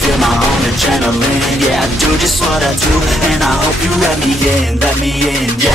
feel my own adrenaline, yeah, I do just what I do, and I hope you let me in, let me in, yeah.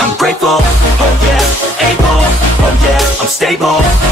I'm grateful, oh yeah, able, oh yeah, I'm stable,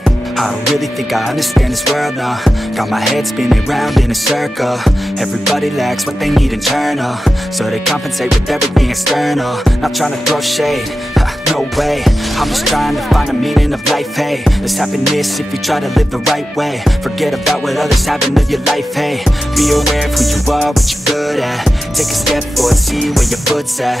I don't really think I understand this world now Got my head spinning round in a circle. Everybody lacks what they need internal uh, So they compensate with everything external. Not trying to throw shade, ha, no way. I'm just trying to find a meaning of life, hey. There's happiness if you try to live the right way. Forget about what others have and live your life, hey. Be aware of who you are, what you're good at. Take a step forward, see where your foot's at.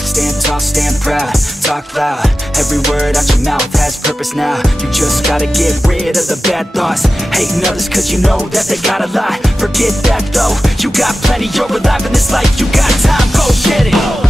Stand tall, stand proud, talk loud. Every word out your mouth has purpose now. You just gotta get rid of the bad thoughts. Hating others cause you know that they got a lie. Forget that though, you got plenty You're alive in this life, you got time, go get it